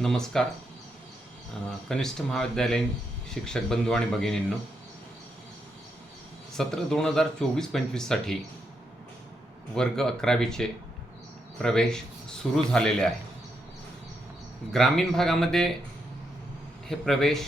नमस्कार. कनिष्ठ महाविद्यालयीन शिक्षक बंधू आणि भगिनींनो सत्र दोन हजार चोवीस पंचवीससाठी वर्ग अकरावीचे प्रवेश सुरू झालेले आहे. ग्रामीण भागामध्ये हे प्रवेश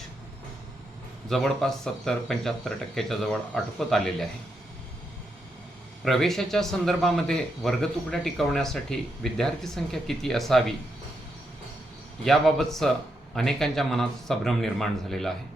जवळपास सत्तर पंच्याहत्तर टक्क्याच्या जवळ आटोपत आलेले आहे. प्रवेशाच्या संदर्भामध्ये वर्गतुकड्या टिकवण्यासाठी विद्यार्थी संख्या किती असावी याबाबतचं अनेकांच्या मनात संभ्रम निर्माण झालेला आहे.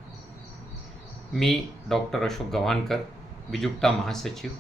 मी डॉक्टर अशोक गव्हाणकर विजुक्ता महासचिव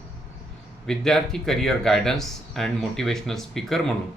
विद्यार्थी career guidance and motivational speaker म्हणून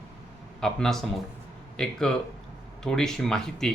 आपणासमोर एक थोडीशी माहिती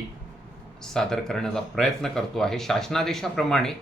सादर करण्याचा प्रयत्न करतो आहे. शासनादेशाप्रमाणे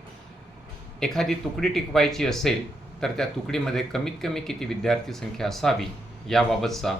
एखादी तुकडी टिकवायची असेल तर त्या तुकडीमध्ये कमीत कमी किती विद्यार्थी संख्या असावी याबाबतचा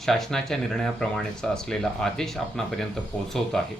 शासनाच्या निर्णयाप्रमाणेचा असलेला आदेश आपणापर्यंत पोहोचवतो आहे.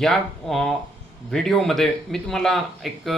या व्हिडिओमध्ये मी तुम्हाला एक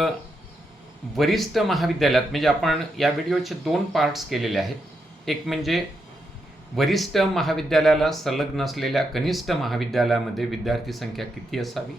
वरिष्ठ महाविद्यालयात म्हणजे आपण या व्हिडिओचे दोन पार्ट्स केलेले आहेत. एक म्हणजे वरिष्ठ महाविद्यालयाला संलग्न असलेल्या कनिष्ठ महाविद्यालयामध्ये विद्यार्थी संख्या किती असावी?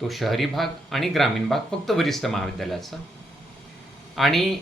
तो शहरी भाग आणि ग्रामीण भाग फक्त वरिष्ठ महाविद्यालयाचा. आणि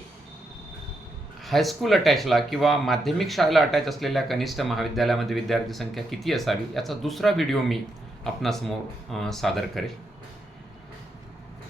हायस्कूल अटॅचला किंवा माध्यमिक शाळेला अटॅच असलेल्या कनिष्ठ महाविद्यालयामध्ये विद्यार्थी संख्या किती असावी याचा दुसरा व्हिडिओ मी आपणासमोर सादर करेल.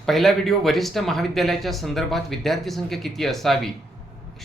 पहिला व्हिडिओ वरिष्ठ महाविद्यालयाच्या संदर्भात विद्यार्थी संख्या किती असावी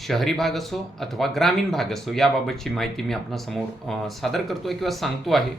शहरी भाग असो अथवा ग्रामीण भाग असो याबाबतची माहिती मी आपणासमोर सादर करतो आहे किंवा सांगतो आहे.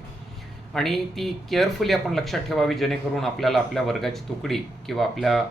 आणि ती केअरफुली आपण लक्षात ठेवावी जेणेकरून आपल्याला आपल्या वर्गाची तुकडी किंवा आपल्या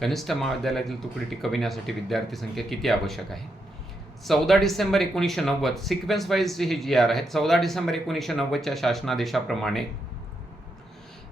कनिष्ठ महाविद्यालयातील तुकडी टिकविण्यासाठी विद्यार्थी संख्या किती आवश्यक आहे? चौदा डिसेंबर एकोणीसशे नव्वद सिक्वेन्स वाईज हे जी आर आहेत चौदा डिसेंबर एकोणीसशे नव्वदच्या शासनादेशाप्रमाणे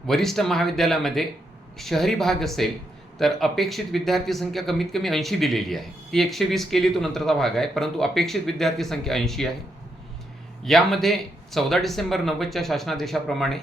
वरिष्ठ महाविद्यालयामध्ये शहरी भाग असेल तर अपेक्षित विद्यार्थी संख्या कमीत कमी ऐंशी दिलेली आहे. ती एकशे वीस केली तो नंतरचा भाग आहे परंतु अपेक्षित विद्यार्थी संख्या ऐंशी आहे. यामध्ये चौदा डिसेंबर नव्वदच्या शासनादेशाप्रमाणे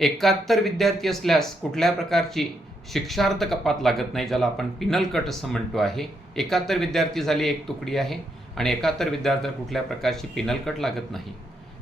एकाहत्तर विद्यार्थी असल्यास कुठल्या प्रकारची शिक्षार्थ कपात लागत नाही ज्याला आपण पिनल कट असं म्हणतो आहे. एकाहत्तर विद्यार्थी झाली एक तुकडी आहे. आणि एकाहत्तर विद्यार्थी कुठल्या प्रकारची पिनल कट लागत नाही.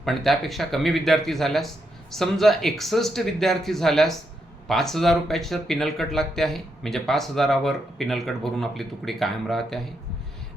पण त्यापेक्षा कमी विद्यार्थी झाल्यास समजा एकसष्ट विद्यार्थी झाल्यास पाच हजार रुपयाचं पिनल कट लागते आहे. म्हणजे पाच हजारावर पिनल कट भरून आपली तुकडी कायम राहते आहे.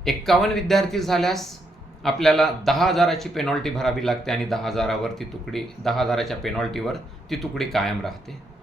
एक्कावन्न विद्यार्थी झाल्यास आपल्याला दहा हजाराची पेनॉल्टी भरावी लागते आणि दहा हजारावर ती तुकडी दहा हजाराच्या पेनॉल्टीवर ती तुकडी कायम राहते.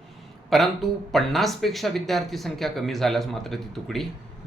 परंतु पन्नासपेक्षा विद्यार्थी संख्या कमी झाल्यास मात्र ती तुकडी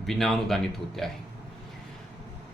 विनाअनुदानित होते आहे.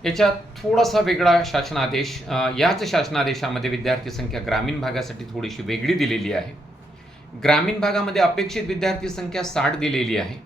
याच्यात थोडासा वेगळा शासनादेश याच शासनादेशामध्ये विद्यार्थी संख्या ग्रामीण भागासाठी थोडीशी वेगळी दिलेली आहे. ग्रामीण भागामध्ये अपेक्षित विद्यार्थी संख्या साठ दिलेली आहे.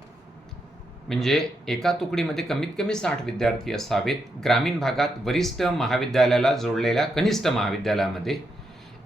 म्हणजे एका तुकडीमध्ये कमीत कमी साठ विद्यार्थी असावेत. ग्रामीण भागात वरिष्ठ महाविद्यालयाला जोडलेल्या कनिष्ठ महाविद्यालयामध्ये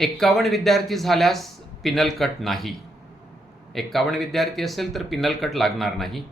एक्कावन्न विद्यार्थी झाल्यास पिनल कट नाही. एक्कावन्न विद्यार्थी असेल तर पिनल कट लागणार नाही.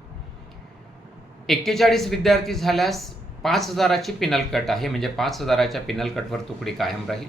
एक्केचाळीस विद्यार्थी झाल्यास पाच हजाराची पिनल कट आहे म्हणजे पाच हजाराच्या पिनल कटवर तुकडी कायम राहील.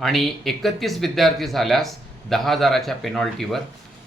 आणि एकतीस विद्यार्थी झाल्यास दहा हजाराच्या पेनॉल्टीवर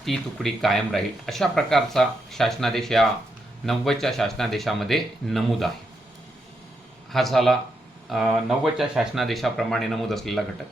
ती तुकडी कायम राहील. अशा प्रकारचा शासनादेश या नव्वदच्या शासनादेशामध्ये नमूद आहे. हा झाला नव्वदच्या शासनादेशाप्रमाणे नमूद असलेला घटक.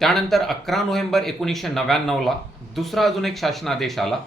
त्यानंतर अकरा नोव्हेंबर एकोणीसशे नव्याण्णवला दुसरा अजून एक शासनादेश आला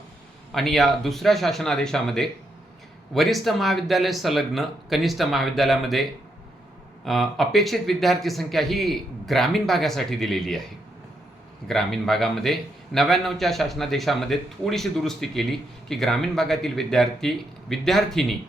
आणि या दुसऱ्या शासनादेशामध्ये वरिष्ठ महाविद्यालय संलग्न कनिष्ठ महाविद्यालयामध्ये अपेक्षित विद्यार्थी संख्या ही ग्रामीण भागासाठी दिलेली आहे. ग्रामीण भागामध्ये नव्याण्णवच्या शासनादेशामध्ये थोडीशी दुरुस्ती केली की ग्रामीण भागातील विद्यार्थी विद्यार्थिनी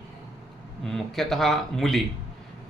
मुख्यतः मुली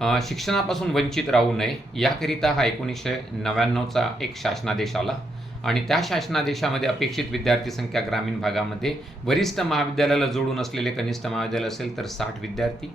शिक्षणापासून वंचित राहू नये याकरिता हा एकोणीसशे नव्याण्णवचा एक शासनादेश आला. आणि त्या शासनादेशामध्ये अपेक्षित विद्यार्थी संख्या ग्रामीण भागामध्ये वरिष्ठ महाविद्यालयाला जोडून असलेले कनिष्ठ महाविद्यालय असेल तर साठ विद्यार्थी.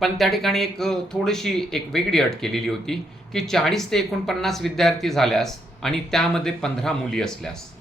पण त्या ठिकाणी एक थोडीशी एक वेगळी अट केलेली होती की चाळीस ते एकोणपन्नास विद्यार्थी झाल्यास आणि त्यामध्ये पंधरा मुली असल्यास.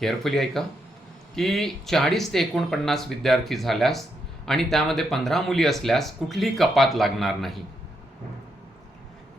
केअरफुली ऐका. की चाळीस ते एकोणपन्नास विद्यार्थी झाल्यास आणि त्यामध्ये पंधरा मुली असल्यास कुठलीही कपात लागणार नाही.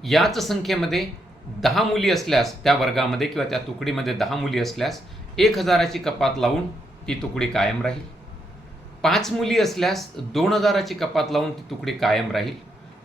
याच संख्येमध्ये दहा मुली असल्यास त्या वर्गामध्ये किंवा त्या तुकडीमध्ये दहा मुली असल्यास एक हजाराची कपात लावून ती तुकडी कायम राहील. पाच मुली असल्यास दोन हजाराची कपात लावून ती तुकडी कायम राहील.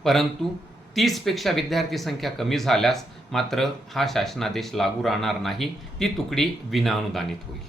परंतु तीसपेक्षा विद्यार्थी संख्या कमी झाल्यास मात्र हा शासनादेश लागू राहणार नाही. ती तुकडी विनाअनुदानित होईल.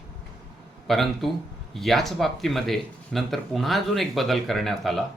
परंतु याच बाबतीमध्ये नंतर पुन्हा अजून एक बदल करण्यात आला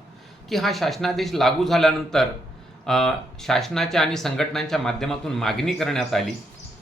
की हा शासनादेश लागू झाल्यानंतर शासनाच्या आणि संघटनांच्या माध्यमातून मागणी करण्यात आली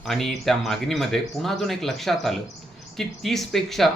आणि त्या मागणीमध्ये पुन्हा अजून एक लक्षात आलं की तीसपेक्षा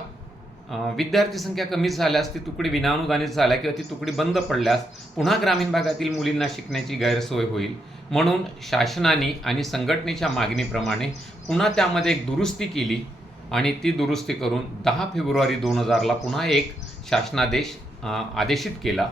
विद्यार्थी संख्या कमी झाल्यास ती तुकडी विनाअनुदानित झाल्या किंवा ती तुकडी बंद पडल्यास पुन्हा ग्रामीण भागातील मुलींना शिकण्याची गैरसोय होईल. म्हणून शासनाने आणि संघटनेच्या मागणीप्रमाणे पुन्हा त्यामध्ये एक दुरुस्ती केली आणि ती दुरुस्ती करून दहा फेब्रुवारी दोन हजारला पुन्हा एक शासनादेश आदेशित केला.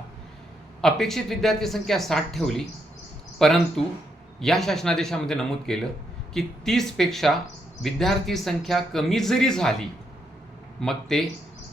अपेक्षित विद्यार्थी संख्या साठ ठेवली परंतु या शासनादेशामध्ये नमूद केलं की तीसपेक्षा विद्यार्थी संख्या कमी जरी झाली मग ते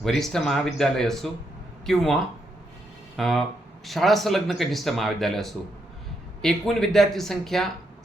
वरिष्ठ महाविद्यालय असो किंवा शाळा संलग्न कनिष्ठ महाविद्यालय असो एकूण विद्यार्थी संख्या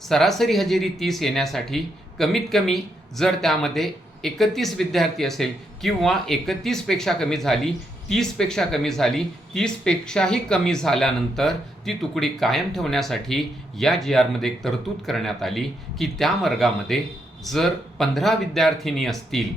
सरासरी हजेरी तीस येण्यासाठी कमीत कमी जर त्यामध्ये एकतीस विद्यार्थी असेल किंवा एकतीसपेक्षा कमी झाली तीसपेक्षा कमी झाली तीसपेक्षाही कमी झाल्यानंतर ती तुकडी कायम ठेवण्यासाठी या जी आरमध्ये एक तरतूद करण्यात आली की त्या वर्गामध्ये जर पंधरा विद्यार्थिनी असतील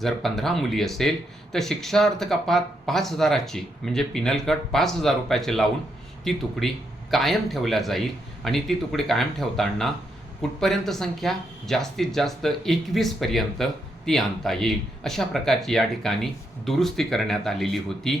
जर पंधरा मुली असेल तर शिक्षार्थ कपात पाच हजाराची म्हणजे पिनल कट पाच हजार रुपयाचे लावून ती तुकडी कायम ठेवल्या जाईल आणि ती तुकडी कायम ठेवताना कुठपर्यंत संख्या? जास्तीत जास्त एकवीसपर्यंत ती आणता येईल. अशा प्रकारची या ठिकाणी दुरुस्ती करण्यात आलेली होती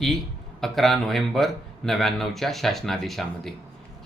ती अकरा नोव्हेंबर नव्याण्णवच्या शासनादेशामध्ये.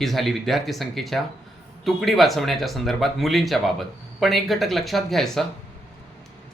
ही झाली विद्यार्थी संख्येच्या तुकडी वाचवण्याच्या संदर्भात मुलींच्या बाबत. पण एक घटक लक्षात घ्यायचा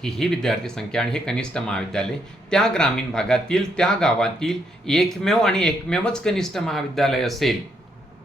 की ही विद्यार्थी संख्या आणि हे कनिष्ठ महाविद्यालय त्या ग्रामीण भागातील त्या गावातील एकमेव आणि एकमेवच कनिष्ठ महाविद्यालय असेल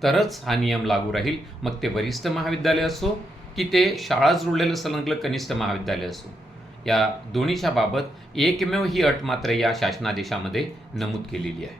तरच हा नियम लागू राहील. मग ते वरिष्ठ महाविद्यालय असो की ते शाळा जोडलेलं संलग्न कनिष्ठ महाविद्यालय असो या दोन्हीच्या बाबत एकमेव ही अट मात्र या शासनादेशामध्ये नमूद केलेली आहे.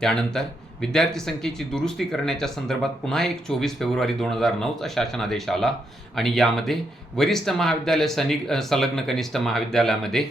त्यानंतर विद्यार्थी संख्येची दुरुस्ती करण्याच्या संदर्भात पुन्हा एक चोवीस फेब्रुवारी दोन हजार नऊचा शासनादेश आला आणि यामध्ये वरिष्ठ महाविद्यालय सनि संलग्न कनिष्ठ महाविद्यालयामध्ये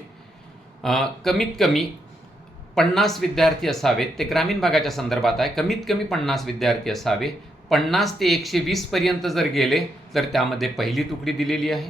कमीत कमी पन्नास विद्यार्थी असावेत. ते ग्रामीण भागाच्या संदर्भात आहे. कमीत कमी पन्नास विद्यार्थी असावे. पन्नास ते एकशे वीसपर्यंत जर गेले तर त्यामध्ये पहिली तुकडी दिलेली आहे.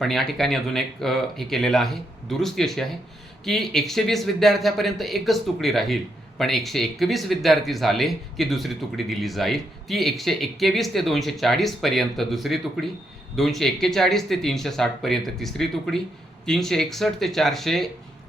पण या ठिकाणी अजून एक हे केलेलं आहे दुरुस्ती अशी आहे की एकशे वीस विद्यार्थ्यापर्यंत एकच तुकडी राहील. पण एकशे एकवीस विद्यार्थी झाले की दुसरी तुकडी दिली जाईल. ती एकशे एक्केवीस ते दोनशे चाळीसपर्यंत दुसरी तुकडी दोनशे एक्केचाळीस ते तीनशे साठपर्यंत तिसरी तुकडी तीनशे एकसष्ट ते चारशे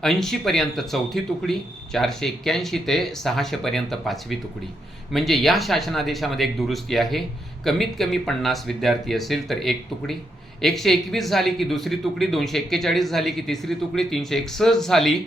ऐंशीपर्यंत चौथी तुकडी चारशे एक्क्याऐंशी ते सहाशेपर्यंत पाचवी तुकडी. म्हणजे या शासनादेशामध्ये एक दुरुस्ती आहे. कमीत कमी पन्नास विद्यार्थी असेल तर एक तुकडी. एकशे एकवीस झाली की दुसरी तुकडी दोनशे एक्केचाळीस झाली की तिसरी तुकडी तीनशे एकसष्ट झाली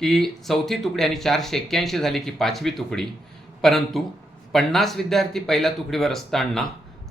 की चौथी तुकडी आणि चारशे एक्क्याऐंशी झाली की पाचवी तुकडी. परंतु पन्नास विद्यार्थी पहिल्या तुकडीवर असताना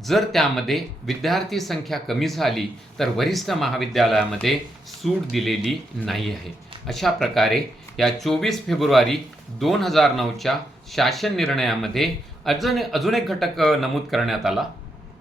जर त्यामध्ये विद्यार्थी संख्या कमी झाली तर वरिष्ठ महाविद्यालयामध्ये सूट दिलेली नाही आहे. अशा प्रकारे या चोवीस फेब्रुवारी दोन हजार नऊच्या शासन निर्णयामध्ये अजून अजून एक घटक नमूद करण्यात आला.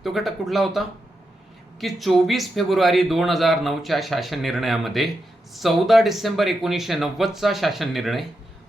तो घटक कुठला होता? की चोवीस फेब्रुवारी दोन हजार नऊच्या शासन निर्णयामध्ये चौदा डिसेंबर एकोणीसशे नव्वदचा शासन निर्णय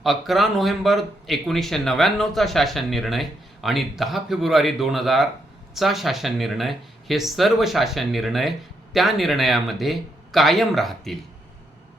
अकरा नोव्हेंबर एकोणीसशे नव्याण्णवचा शासन निर्णय आणि दहा फेब्रुवारी दोन हजारचा शासन निर्णय हे सर्व शासन निर्णय त्या निर्णयामध्ये कायम राहतील.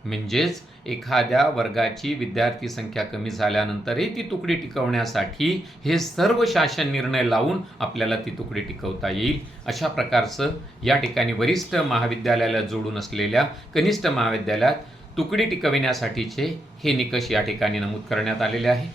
म्हणजेच एखाद्या वर्गाची विद्यार्थी संख्या कमी झाल्यानंतरही ती तुकडी टिकवण्यासाठी हे सर्व शासन निर्णय लावून आपल्याला ती तुकडी टिकवता येईल. अशा प्रकारचं या ठिकाणी वरिष्ठ महाविद्यालयाला जोडून असलेल्या कनिष्ठ महाविद्यालयात तुकडी टिकविण्यासाठीचे हे निकष या ठिकाणी नमूद करण्यात आलेले आहे.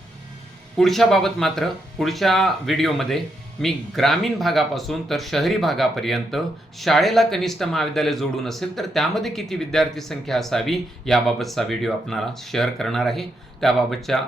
पुढच्या बाबत मात्र पुढच्या व्हिडिओमध्ये मी ग्रामीण भागापासून तर शहरी भागापर्यंत शाळेला कनिष्ठ महाविद्यालय जोडून असेल तर त्यामध्ये किती विद्यार्थी संख्या असावी याबाबतचा व्हिडिओ आपणाला शेअर करणार आहे. त्याबाबतच्या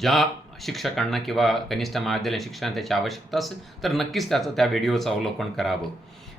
ज्या शिक्षकांना किंवा कनिष्ठ महाविद्यालय शिक्षण त्याची आवश्यकता असेल तर नक्कीच त्याचं त्या व्हिडिओचं अवलोकन करावं.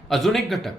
अजून एक घटक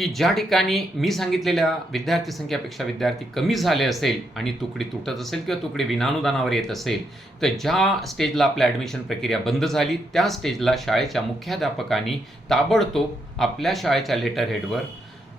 की ज्या ठिकाणी मी सांगितलेल्या विद्यार्थी संख्यापेक्षा विद्यार्थी कमी झाले असेल आणि तुकडी तुटत असेल किंवा तुकडी विनानुदानावर येत असेल तर ज्या स्टेजला आपल्या ॲडमिशन प्रक्रिया बंद झाली त्या स्टेजला शाळेच्या मुख्याध्यापकांनी ताबडतोब आपल्या शाळेच्या लेटर हेडवर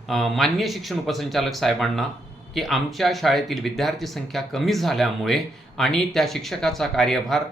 माननीय शिक्षण उपसंचालक साहेबांना की आमच्या शाळेतील विद्यार्थी संख्या कमी झाल्यामुळे आणि त्या शिक्षकाचा कार्यभार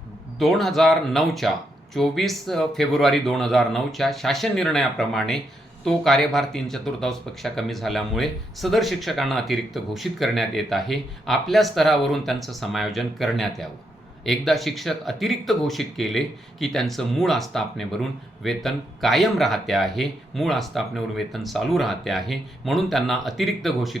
दोन हजार नऊच्या चोवीस फेब्रुवारी दोन हजार नऊच्या शासन निर्णयाप्रमाणे तो कार्यभार तीन चतुर्थांशपेक्षा कमी झाल्यामुळे सदर शिक्षकांना अतिरिक्त घोषित करण्यात येत आहे. आपल्या स्तरावरून त्यांचं समायोजन करण्यात यावं. एकदा शिक्षक अतिरिक्त घोषित केले की त्यांचं मूळ आस्थापनेवरून वेतन कायम राहते आहे मूळ आस्थापनेवरून वेतन चालू राहते आहे म्हणून त्यांना अतिरिक्त घोषित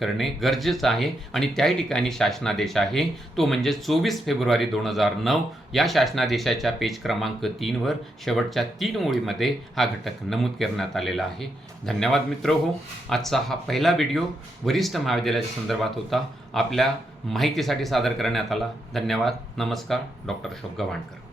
करणे गरजेचं आहे आणि त्याही ठिकाणी शासनादेश आहे. तो म्हणजे चोवीस फेब्रुवारी दोन हजार नऊ या शासनादेशाच्या पेज क्रमांक तीनवर शेवटच्या तीन ओळीमध्ये हा घटक नमूद करण्यात आलेला आहे. धन्यवाद मित्र हो. आजचा हा पहिला व्हिडिओ वरिष्ठ महाविद्यालयाच्या संदर्भात होता. आपल्या माहितीसाठी सादर करण्यात आला. धन्यवाद. नमस्कार. डॉक्टर अशोक गव्हाणकर.